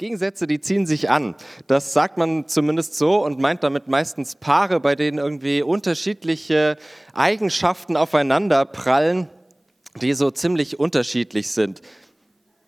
Gegensätze, die ziehen sich an. Das sagt man zumindest so und meint damit meistens Paare, bei denen irgendwie unterschiedliche Eigenschaften aufeinander prallen, die so ziemlich unterschiedlich sind.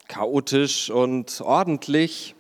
Chaotisch und ordentlich,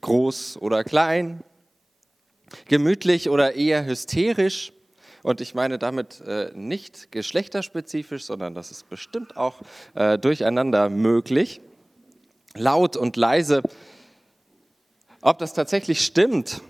groß oder klein, gemütlich oder eher hysterisch. Und ich meine damit äh, nicht geschlechterspezifisch, sondern das ist bestimmt auch äh, durcheinander möglich laut und leise. Ob das tatsächlich stimmt,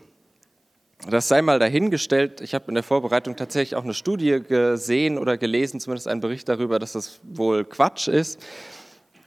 das sei mal dahingestellt. Ich habe in der Vorbereitung tatsächlich auch eine Studie gesehen oder gelesen, zumindest einen Bericht darüber, dass das wohl Quatsch ist.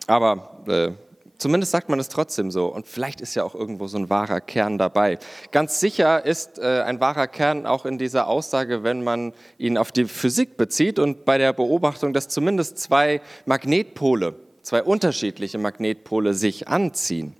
Aber äh, zumindest sagt man es trotzdem so. Und vielleicht ist ja auch irgendwo so ein wahrer Kern dabei. Ganz sicher ist äh, ein wahrer Kern auch in dieser Aussage, wenn man ihn auf die Physik bezieht und bei der Beobachtung, dass zumindest zwei Magnetpole zwei unterschiedliche Magnetpole sich anziehen,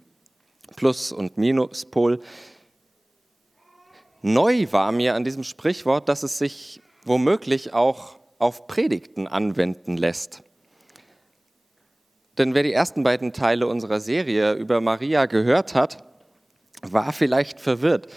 Plus- und Minuspol. Neu war mir an diesem Sprichwort, dass es sich womöglich auch auf Predigten anwenden lässt. Denn wer die ersten beiden Teile unserer Serie über Maria gehört hat, war vielleicht verwirrt.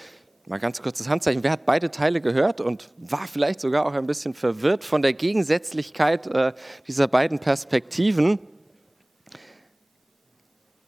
Mal ganz kurzes Handzeichen. Wer hat beide Teile gehört und war vielleicht sogar auch ein bisschen verwirrt von der Gegensätzlichkeit äh, dieser beiden Perspektiven?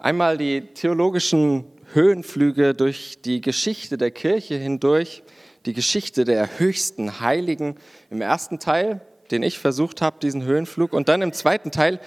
Einmal die theologischen Höhenflüge durch die Geschichte der Kirche hindurch, die Geschichte der höchsten Heiligen im ersten Teil, den ich versucht habe, diesen Höhenflug, und dann im zweiten Teil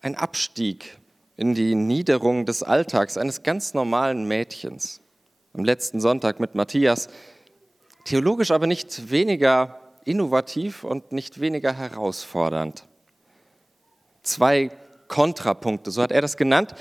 ein Abstieg in die Niederung des Alltags eines ganz normalen Mädchens. Am letzten Sonntag mit Matthias, theologisch aber nicht weniger innovativ und nicht weniger herausfordernd. Zwei Kontrapunkte, so hat er das genannt,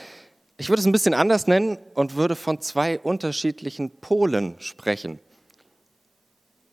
ich würde es ein bisschen anders nennen und würde von zwei unterschiedlichen Polen sprechen,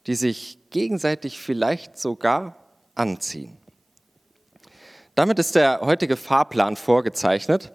die sich gegenseitig vielleicht sogar anziehen. Damit ist der heutige Fahrplan vorgezeichnet.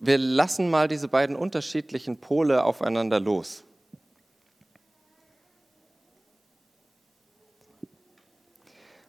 Wir lassen mal diese beiden unterschiedlichen Pole aufeinander los.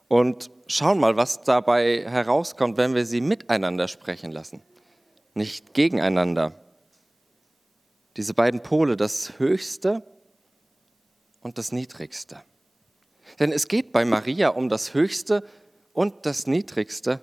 Und schauen mal, was dabei herauskommt, wenn wir sie miteinander sprechen lassen nicht gegeneinander. Diese beiden Pole, das Höchste und das Niedrigste. Denn es geht bei Maria um das Höchste und das Niedrigste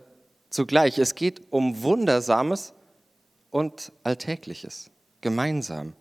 zugleich. Es geht um Wundersames und Alltägliches, gemeinsam.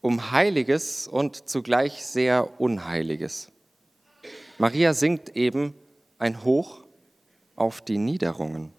Um Heiliges und zugleich sehr Unheiliges. Maria singt eben ein Hoch auf die Niederungen.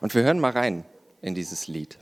Und wir hören mal rein in dieses Lied.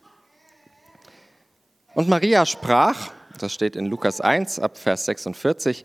Und Maria sprach, das steht in Lukas 1 ab Vers 46,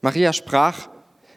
Maria sprach,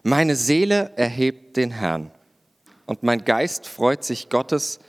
meine Seele erhebt den Herrn und mein Geist freut sich Gottes,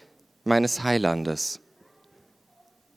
meines Heilandes.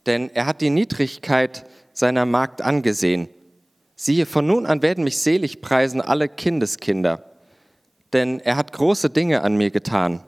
Denn er hat die Niedrigkeit seiner Magd angesehen. Siehe, von nun an werden mich selig preisen alle Kindeskinder, denn er hat große Dinge an mir getan,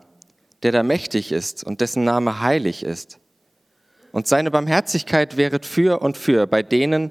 der da mächtig ist und dessen Name heilig ist und seine Barmherzigkeit wäret für und für bei denen,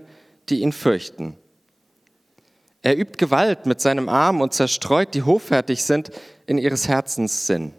die ihn fürchten. Er übt Gewalt mit seinem Arm und zerstreut, die hoffärtig sind, in ihres Herzens Sinn.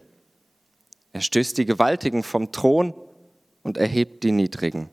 Er stößt die Gewaltigen vom Thron und erhebt die Niedrigen.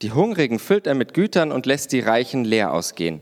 Die Hungrigen füllt er mit Gütern und lässt die Reichen leer ausgehen.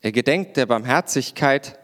Er gedenkt der Barmherzigkeit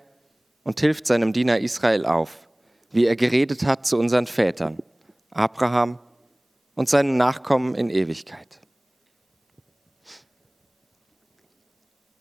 und hilft seinem Diener Israel auf, wie er geredet hat zu unseren Vätern. Abraham und seinen Nachkommen in Ewigkeit.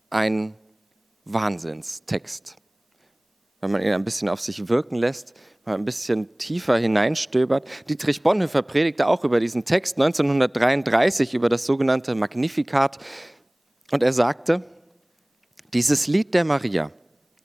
Ein Wahnsinnstext. Wenn man ihn ein bisschen auf sich wirken lässt, mal ein bisschen tiefer hineinstöbert. Dietrich Bonhoeffer predigte auch über diesen Text 1933 über das sogenannte Magnificat und er sagte, dieses Lied der Maria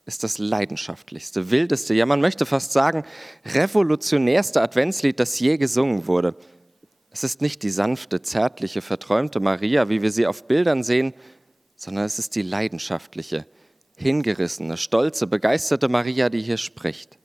ist das leidenschaftlichste, wildeste, ja man möchte fast sagen, revolutionärste Adventslied, das je gesungen wurde. Es ist nicht die sanfte, zärtliche, verträumte Maria, wie wir sie auf Bildern sehen, sondern es ist die leidenschaftliche, hingerissene, stolze, begeisterte Maria, die hier spricht.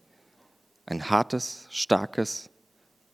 Ein hartes, starkes,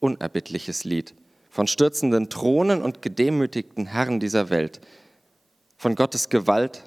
unerbittliches Lied von stürzenden Thronen und gedemütigten Herren dieser Welt, von Gottes Gewalt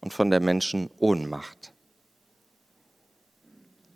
und von der Menschen Ohnmacht.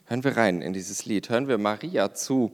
Hören wir rein in dieses Lied, hören wir Maria zu,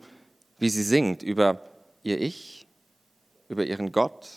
wie sie singt über ihr Ich, über ihren Gott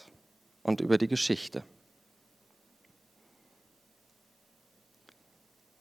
und über die Geschichte.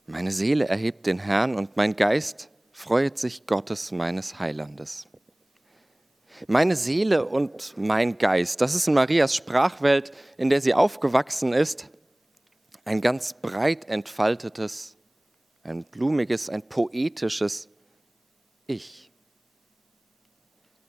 Meine Seele erhebt den Herrn und mein Geist freut sich Gottes meines Heilandes. Meine Seele und mein Geist, das ist in Marias Sprachwelt, in der sie aufgewachsen ist, ein ganz breit entfaltetes, ein blumiges, ein poetisches Ich.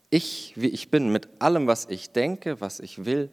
Ich, wie ich bin, mit allem, was ich denke, was ich will,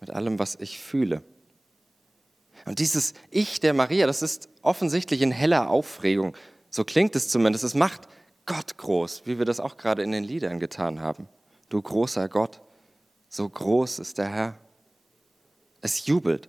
mit allem, was ich fühle. Und dieses Ich der Maria, das ist offensichtlich in heller Aufregung. So klingt es zumindest. Es macht Gott groß, wie wir das auch gerade in den Liedern getan haben. Du großer Gott, so groß ist der Herr. Es jubelt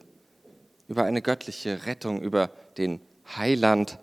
über eine göttliche Rettung, über den Heiland.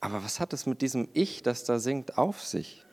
Aber was hat es mit diesem Ich, das da singt, auf sich?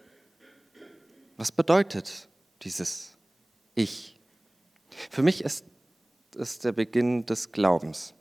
Was bedeutet dieses Ich? Für mich ist ist der Beginn des Glaubens.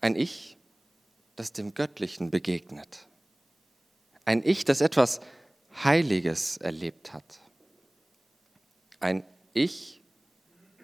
Ein Ich, das dem Göttlichen begegnet. Ein Ich, das etwas Heiliges erlebt hat. Ein Ich,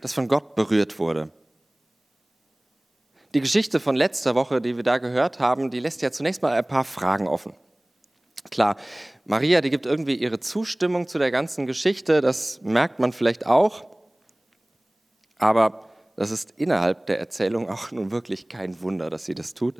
das von Gott berührt wurde. Die Geschichte von letzter Woche, die wir da gehört haben, die lässt ja zunächst mal ein paar Fragen offen. Klar, Maria, die gibt irgendwie ihre Zustimmung zu der ganzen Geschichte, das merkt man vielleicht auch. Aber das ist innerhalb der Erzählung auch nun wirklich kein Wunder, dass sie das tut.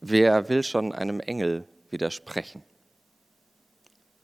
Wer will schon einem Engel widersprechen?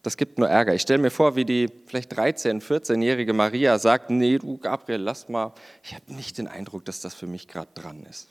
Das gibt nur Ärger. Ich stelle mir vor, wie die vielleicht 13-, 14-jährige Maria sagt, nee, du Gabriel, lass mal, ich habe nicht den Eindruck, dass das für mich gerade dran ist.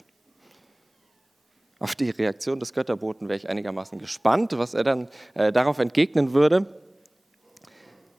Auf die Reaktion des Götterboten wäre ich einigermaßen gespannt, was er dann äh, darauf entgegnen würde.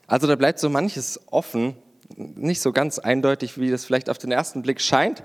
Also da bleibt so manches offen, nicht so ganz eindeutig, wie das vielleicht auf den ersten Blick scheint.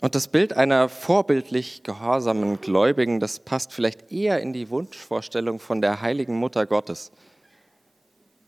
Und das Bild einer vorbildlich gehorsamen Gläubigen, das passt vielleicht eher in die Wunschvorstellung von der heiligen Mutter Gottes.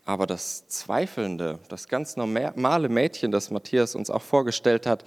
Aber das zweifelnde, das ganz normale Mädchen, das Matthias uns auch vorgestellt hat,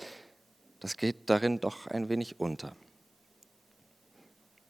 das geht darin doch ein wenig unter.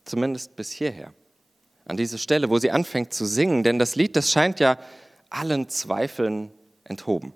Zumindest bis hierher, an diese Stelle, wo sie anfängt zu singen, denn das Lied, das scheint ja allen Zweifeln enthoben.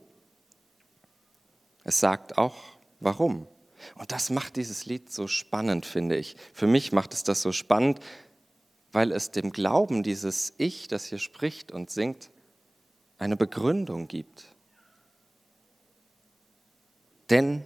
Es sagt auch, warum. Und das macht dieses Lied so spannend, finde ich. Für mich macht es das so spannend, weil es dem Glauben dieses Ich, das hier spricht und singt, eine Begründung gibt. Denn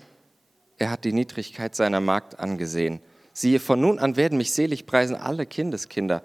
er hat die Niedrigkeit seiner Magd angesehen. Siehe, von nun an werden mich selig preisen alle Kindeskinder,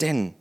denn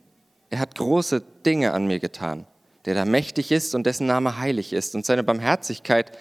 er hat große Dinge an mir getan der da mächtig ist und dessen Name heilig ist. Und seine Barmherzigkeit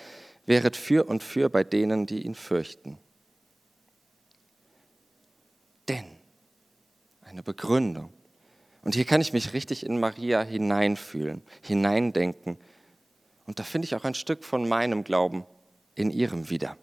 wäret für und für bei denen, die ihn fürchten. Denn, eine Begründung. Und hier kann ich mich richtig in Maria hineinfühlen, hineindenken. Und da finde ich auch ein Stück von meinem Glauben in ihrem wieder.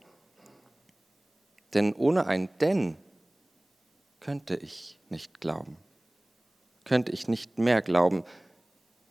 Denn ohne ein Denn könnte ich nicht glauben, könnte ich nicht mehr glauben,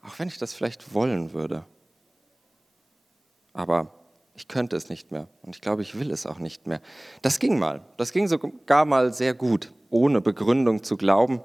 auch wenn ich das vielleicht wollen würde. Aber ich könnte es nicht mehr und ich glaube, ich will es auch nicht mehr. Das ging mal. Das ging sogar mal sehr gut, ohne Begründung zu glauben.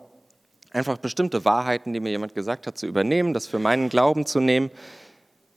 Einfach bestimmte Wahrheiten, die mir jemand gesagt hat, zu übernehmen, das für meinen Glauben zu nehmen.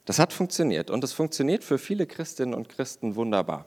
Das hat funktioniert und es funktioniert für viele Christinnen und Christen wunderbar.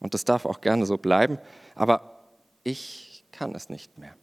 Und das darf auch gerne so bleiben. Aber ich kann es nicht mehr.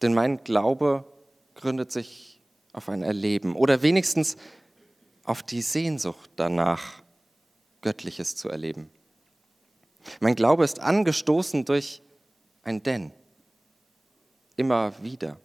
Denn mein Glaube gründet sich auf ein Erleben oder wenigstens auf die Sehnsucht danach, Göttliches zu erleben. Mein Glaube ist angestoßen durch ein Denn. Immer wieder.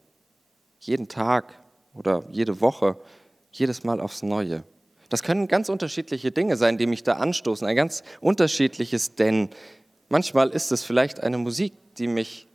Jeden Tag oder jede Woche, jedes Mal aufs Neue. Das können ganz unterschiedliche Dinge sein, die mich da anstoßen. Ein ganz unterschiedliches Denn. Manchmal ist es vielleicht eine Musik, die mich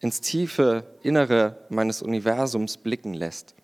ins tiefe Innere meines Universums blicken lässt.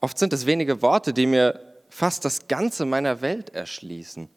Oft sind es wenige Worte, die mir fast das Ganze meiner Welt erschließen.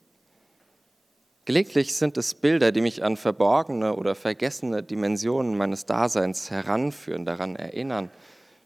Gelegentlich sind es Bilder, die mich an verborgene oder vergessene Dimensionen meines Daseins heranführen, daran erinnern,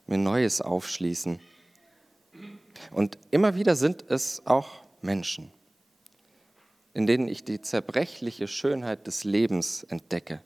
mir Neues aufschließen. Und immer wieder sind es auch Menschen, in denen ich die zerbrechliche Schönheit des Lebens entdecke.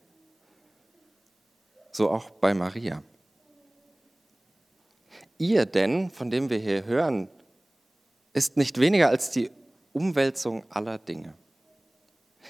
So auch bei Maria. Ihr denn, von dem wir hier hören, ist nicht weniger als die Umwälzung aller Dinge.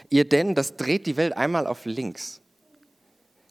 Ihr denn, das dreht die Welt einmal auf links.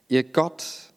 Ihr Gott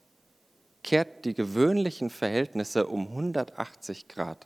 kehrt die gewöhnlichen Verhältnisse um 180 Grad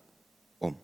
um.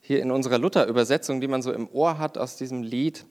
Hier in unserer Luther-Übersetzung, die man so im Ohr hat aus diesem Lied,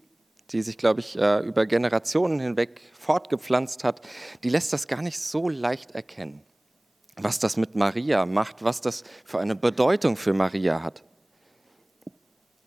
die sich, glaube ich, äh, über Generationen hinweg fortgepflanzt hat, die lässt das gar nicht so leicht erkennen, was das mit Maria macht, was das für eine Bedeutung für Maria hat.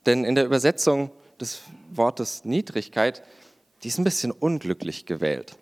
Denn in der Übersetzung des Wortes Niedrigkeit, die ist ein bisschen unglücklich gewählt.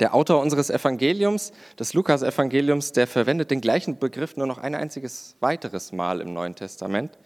Der Autor unseres Evangeliums, des Lukas-Evangeliums, der verwendet den gleichen Begriff nur noch ein einziges weiteres Mal im Neuen Testament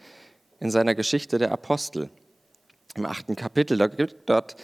in seiner Geschichte der Apostel. Im achten Kapitel, dort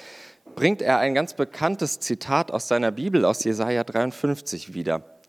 bringt er ein ganz bekanntes Zitat aus seiner Bibel, aus Jesaja 53 wieder,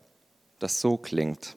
das so klingt.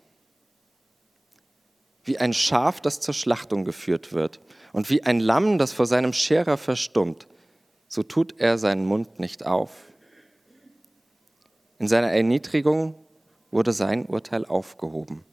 Wie ein Schaf, das zur Schlachtung geführt wird und wie ein Lamm, das vor seinem Scherer verstummt, so tut er seinen Mund nicht auf. In seiner Erniedrigung wurde sein Urteil aufgehoben.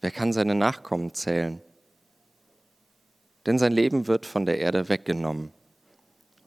Wer kann seine Nachkommen zählen? Denn sein Leben wird von der Erde weggenommen.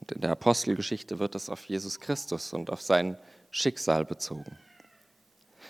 Und in der Apostelgeschichte wird es auf Jesus Christus und auf sein Schicksal bezogen.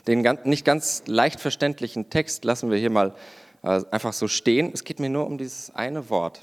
Den nicht ganz leicht verständlichen Text lassen wir hier mal äh, einfach so stehen. Es geht mir nur um dieses eine Wort,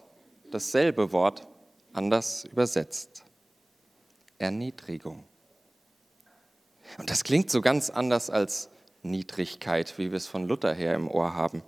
dasselbe Wort, anders übersetzt. Erniedrigung. Und das klingt so ganz anders als Niedrigkeit, wie wir es von Luther her im Ohr haben,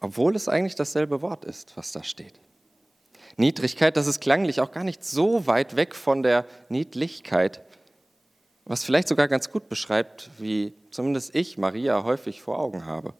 obwohl es eigentlich dasselbe Wort ist, was da steht. Niedrigkeit, das ist klanglich auch gar nicht so weit weg von der Niedlichkeit, was vielleicht sogar ganz gut beschreibt, wie zumindest ich Maria häufig vor Augen habe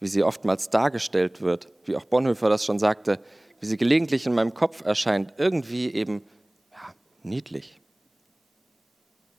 wie sie oftmals dargestellt wird, wie auch Bonhoeffer das schon sagte, wie sie gelegentlich in meinem Kopf erscheint, irgendwie eben ja, niedlich.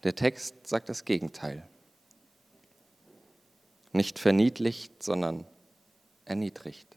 Der Text sagt das Gegenteil. Nicht verniedlicht, sondern erniedrigt.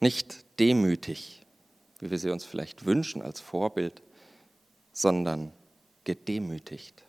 Nicht demütig, wie wir sie uns vielleicht wünschen als Vorbild, sondern gedemütigt.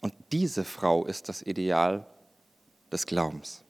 Und diese Frau ist das Ideal des Glaubens.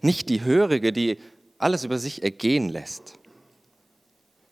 Nicht die Hörige, die alles über sich ergehen lässt,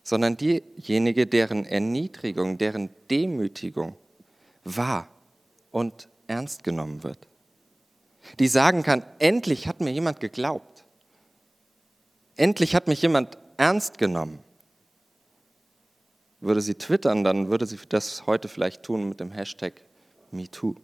sondern diejenige, deren Erniedrigung, deren Demütigung wahr und ernst genommen wird. Die sagen kann, endlich hat mir jemand geglaubt. Endlich hat mich jemand ernst genommen. Würde sie twittern, dann würde sie das heute vielleicht tun mit dem Hashtag Me too.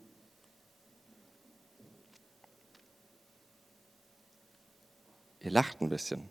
Ihr lacht ein bisschen.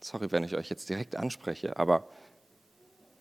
Sorry, wenn ich euch jetzt direkt anspreche, aber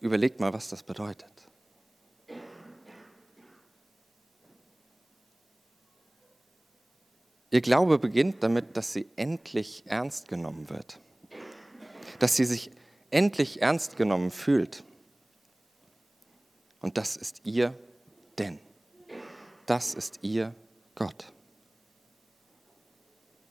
überlegt mal, was das bedeutet. Ihr Glaube beginnt damit, dass sie endlich ernst genommen wird, dass sie sich endlich ernst genommen fühlt. Und das ist ihr Denn das ist ihr Gott.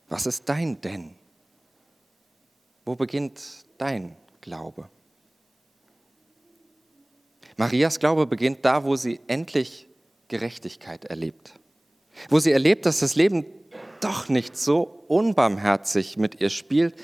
Was ist dein Denn? Wo beginnt dein Glaube? Marias Glaube beginnt da, wo sie endlich Gerechtigkeit erlebt. Wo sie erlebt, dass das Leben doch nicht so unbarmherzig mit ihr spielt,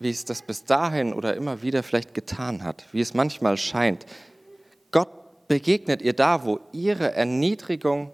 wie es das bis dahin oder immer wieder vielleicht getan hat, wie es manchmal scheint. Begegnet ihr da, wo ihre Erniedrigung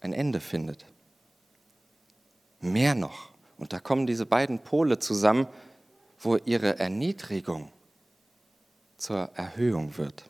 ein Ende findet. Mehr noch, und da kommen diese beiden Pole zusammen, wo ihre Erniedrigung zur Erhöhung wird.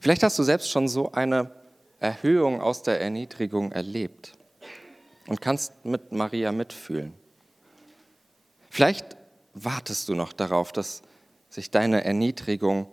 Vielleicht hast du selbst schon so eine Erhöhung aus der Erniedrigung erlebt und kannst mit Maria mitfühlen. Vielleicht wartest du noch darauf, dass sich deine Erniedrigung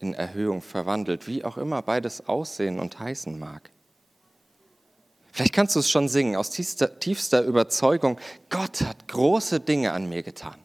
in Erhöhung verwandelt, wie auch immer beides aussehen und heißen mag. Vielleicht kannst du es schon singen aus tiefster, tiefster Überzeugung. Gott hat große Dinge an mir getan.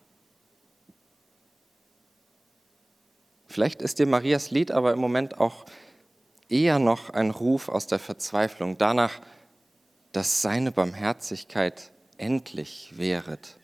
Vielleicht ist dir Marias Lied aber im Moment auch eher noch ein Ruf aus der Verzweiflung danach, dass seine Barmherzigkeit endlich wäret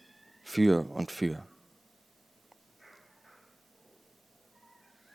für und für.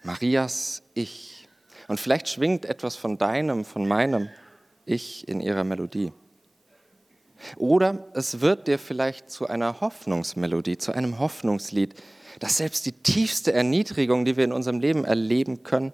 Marias Ich. Und vielleicht schwingt etwas von deinem, von meinem Ich in ihrer Melodie. Oder es wird dir vielleicht zu einer Hoffnungsmelodie, zu einem Hoffnungslied, dass selbst die tiefste Erniedrigung, die wir in unserem Leben erleben können,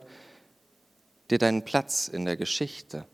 dir deinen Platz in der Geschichte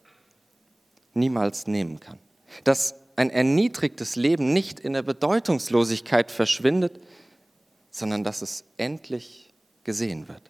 niemals nehmen kann. Dass ein erniedrigtes Leben nicht in der Bedeutungslosigkeit verschwindet, sondern dass es endlich gesehen wird.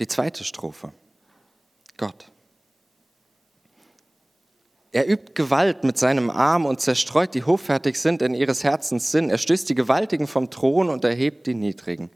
Die zweite Strophe. Gott. Er übt Gewalt mit seinem Arm und zerstreut die hoffärtig sind in ihres Herzens Sinn. Er stößt die Gewaltigen vom Thron und erhebt die Niedrigen.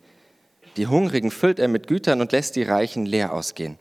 Die Hungrigen füllt er mit Gütern und lässt die Reichen leer ausgehen.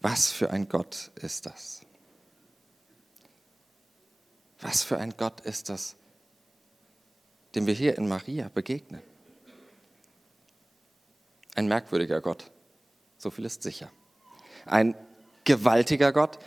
Was für ein Gott ist das? Was für ein Gott ist das, dem wir hier in Maria begegnen? Ein merkwürdiger Gott, so viel ist sicher. Ein gewaltiger Gott,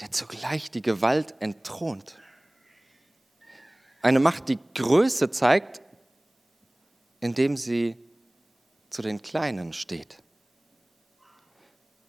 der zugleich die Gewalt entthront. Eine Macht, die Größe zeigt, indem sie zu den Kleinen steht.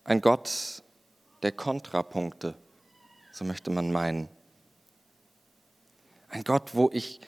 Ein Gott der Kontrapunkte, so möchte man meinen. Ein Gott, wo ich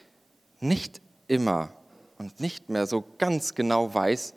nicht immer und nicht mehr so ganz genau weiß,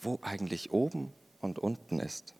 wo eigentlich oben und unten ist.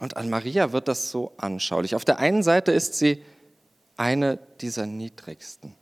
Und an Maria wird das so anschaulich. Auf der einen Seite ist sie eine dieser niedrigsten.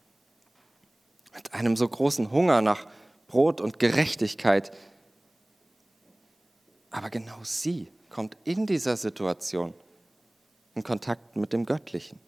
Mit einem so großen Hunger nach Brot und Gerechtigkeit. Aber genau sie kommt in dieser Situation in Kontakt mit dem Göttlichen.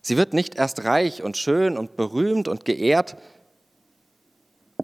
Sie wird nicht erst reich und schön und berühmt und geehrt,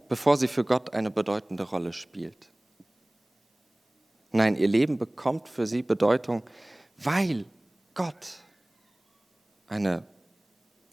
bevor sie für Gott eine bedeutende Rolle spielt. Nein, ihr Leben bekommt für sie Bedeutung, weil Gott eine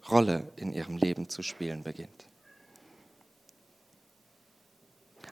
Rolle in ihrem Leben zu spielen beginnt.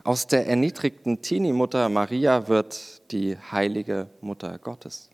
Aus der erniedrigten Teenie-Mutter Maria wird die heilige Mutter Gottes,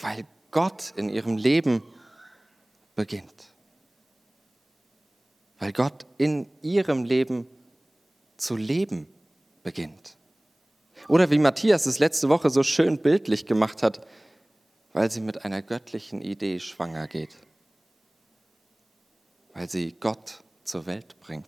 weil Gott in ihrem Leben beginnt, weil Gott in ihrem Leben zu leben beginnt. Oder wie Matthias es letzte Woche so schön bildlich gemacht hat, weil sie mit einer göttlichen Idee schwanger geht, weil sie Gott zur Welt bringt.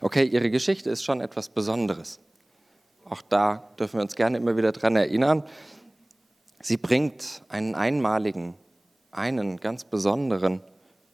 Okay, ihre Geschichte ist schon etwas Besonderes. Auch da dürfen wir uns gerne immer wieder daran erinnern. Sie bringt einen einmaligen, einen ganz besonderen,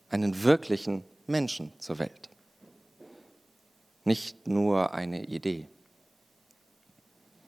einen wirklichen Menschen zur Welt. Nicht nur eine Idee.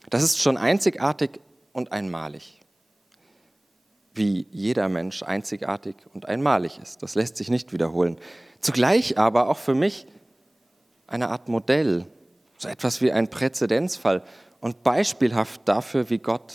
Das ist schon einzigartig und einmalig. Wie jeder Mensch einzigartig und einmalig ist. Das lässt sich nicht wiederholen. Zugleich aber auch für mich eine Art Modell, so etwas wie ein Präzedenzfall und beispielhaft dafür, wie Gott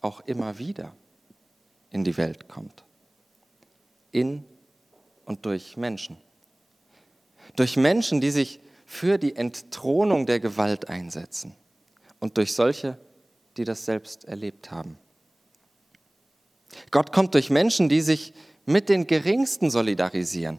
auch immer wieder in die Welt kommt. In und durch Menschen. Durch Menschen, die sich für die Entthronung der Gewalt einsetzen und durch solche, die das selbst erlebt haben. Gott kommt durch Menschen, die sich mit den Geringsten solidarisieren.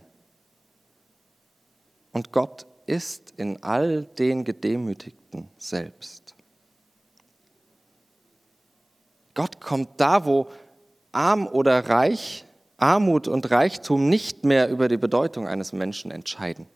Und Gott ist in all den Gedemütigten selbst. Gott kommt da, wo arm oder reich, Armut und Reichtum nicht mehr über die Bedeutung eines Menschen entscheiden.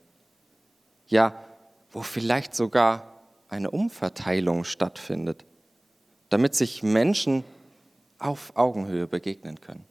Ja, wo vielleicht sogar eine Umverteilung stattfindet, damit sich Menschen auf Augenhöhe begegnen können.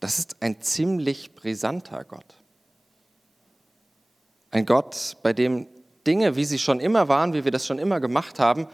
Das ist ein ziemlich brisanter Gott. Ein Gott, bei dem Dinge, wie sie schon immer waren, wie wir das schon immer gemacht haben,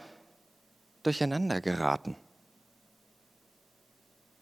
durcheinander geraten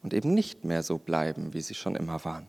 und eben nicht mehr so bleiben, wie sie schon immer waren.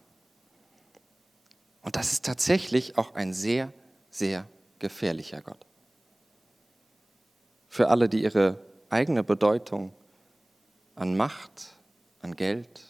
Und das ist tatsächlich auch ein sehr, sehr gefährlicher Gott. Für alle, die ihre eigene Bedeutung an Macht, an Geld,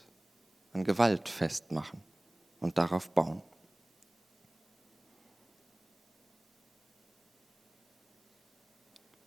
an Gewalt festmachen und darauf bauen.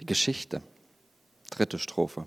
Die Geschichte, dritte Strophe.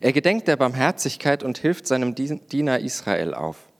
Er gedenkt der Barmherzigkeit und hilft seinem Diener Israel auf,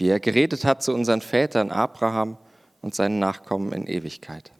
wie er geredet hat zu unseren Vätern Abraham und seinen Nachkommen in Ewigkeit.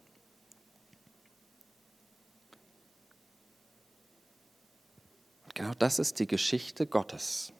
Und genau das ist die Geschichte Gottes.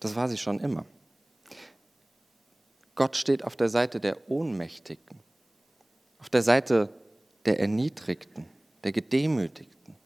Das war sie schon immer. Gott steht auf der Seite der Ohnmächtigen, auf der Seite der Erniedrigten, der Gedemütigten.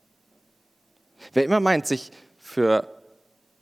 Wer immer meint, sich für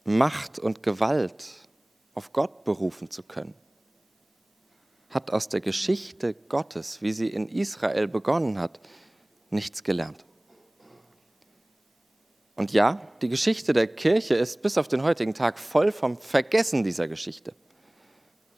Macht und Gewalt auf Gott berufen zu können, hat aus der Geschichte Gottes, wie sie in Israel begonnen hat, nichts gelernt. Und ja, die Geschichte der Kirche ist bis auf den heutigen Tag voll vom Vergessen dieser Geschichte,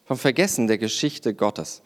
vom Vergessen der Geschichte Gottes,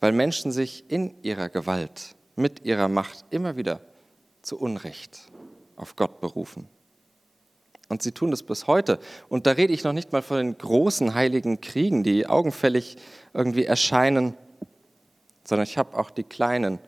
weil Menschen sich in ihrer Gewalt, mit ihrer Macht immer wieder zu Unrecht auf Gott berufen. Und sie tun das bis heute. Und da rede ich noch nicht mal von den großen heiligen Kriegen, die augenfällig irgendwie erscheinen, sondern ich habe auch die kleinen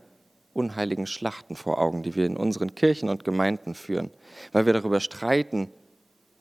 unheiligen Schlachten vor Augen, die wir in unseren Kirchen und Gemeinden führen, weil wir darüber streiten,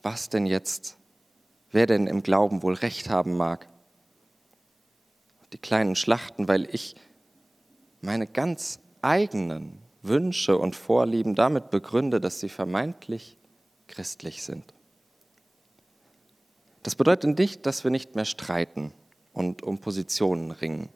was denn jetzt, wer denn im Glauben wohl recht haben mag. Die kleinen Schlachten, weil ich meine ganz eigenen Wünsche und Vorlieben damit begründe, dass sie vermeintlich christlich sind. Das bedeutet nicht, dass wir nicht mehr streiten und um Positionen ringen.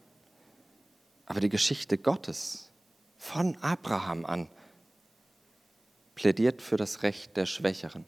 Aber die Geschichte Gottes von Abraham an plädiert für das Recht der Schwächeren.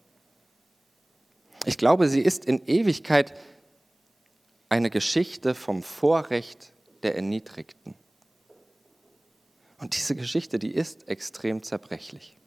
Ich glaube, sie ist in Ewigkeit eine Geschichte vom Vorrecht der Erniedrigten. Und diese Geschichte, die ist extrem zerbrechlich,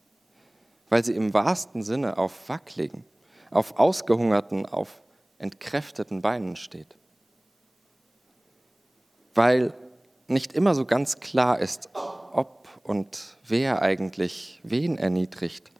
weil sie im wahrsten Sinne auf wackligen, auf ausgehungerten, auf entkräfteten Beinen steht. Weil nicht immer so ganz klar ist, ob und wer eigentlich wen erniedrigt.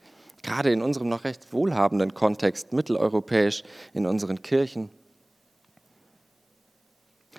Gerade in unserem noch recht wohlhabenden Kontext, mitteleuropäisch, in unseren Kirchen.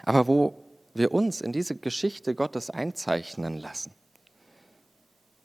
Aber wo wir uns in diese Geschichte Gottes einzeichnen lassen.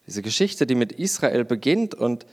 Diese Geschichte, die mit Israel beginnt und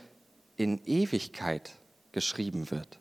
in Ewigkeit geschrieben wird.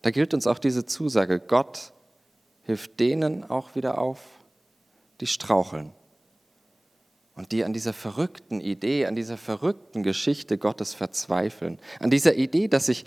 Da gilt uns auch diese Zusage, Gott hilft denen auch wieder auf, die straucheln und die an dieser verrückten Idee, an dieser verrückten Geschichte Gottes verzweifeln, an dieser Idee, dass sich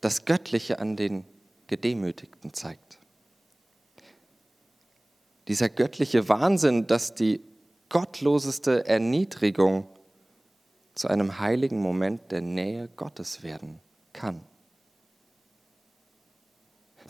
das Göttliche an den Gedemütigten zeigt. Dieser göttliche Wahnsinn, dass die gottloseste Erniedrigung zu einem heiligen Moment der Nähe Gottes werden kann.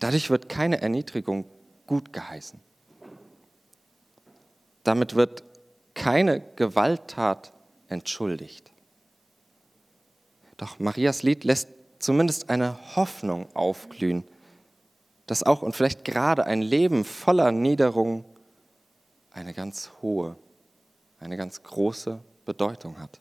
Dadurch wird keine Erniedrigung gut geheißen. Damit wird keine Gewalttat entschuldigt. Doch Marias Lied lässt zumindest eine Hoffnung aufglühen, dass auch und vielleicht gerade ein Leben voller Niederung eine ganz hohe, eine ganz große Bedeutung hat.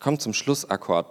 Kommen zum Schlussakkord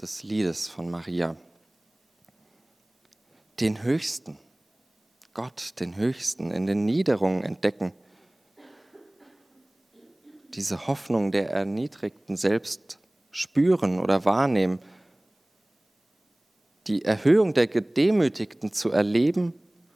des Liedes von Maria. Den Höchsten Gott, den Höchsten, in den Niederungen entdecken. Diese Hoffnung der Erniedrigten selbst spüren oder wahrnehmen. Die Erhöhung der Gedemütigten zu erleben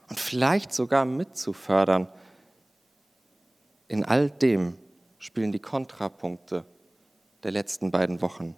und vielleicht sogar mitzufördern. In all dem spielen die Kontrapunkte der letzten beiden Wochen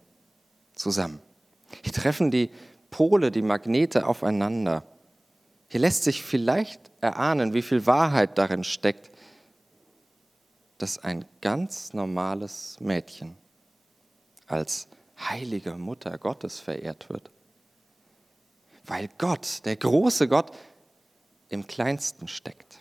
zusammen. Hier treffen die Pole, die Magnete aufeinander. Hier lässt sich vielleicht erahnen, wie viel Wahrheit darin steckt, dass ein ganz normales Mädchen als heilige Mutter Gottes verehrt wird. Weil Gott, der große Gott, im Kleinsten steckt.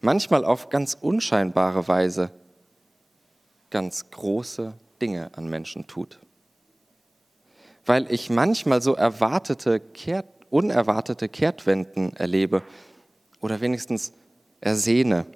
Manchmal auf ganz unscheinbare Weise ganz große Dinge an Menschen tut. Weil ich manchmal so erwartete Kehrt unerwartete Kehrtwenden erlebe oder wenigstens ersehne,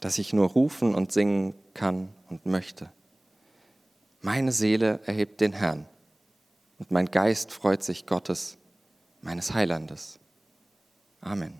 dass ich nur rufen und singen kann und möchte. Meine Seele erhebt den Herrn und mein Geist freut sich Gottes, meines Heilandes. Amen.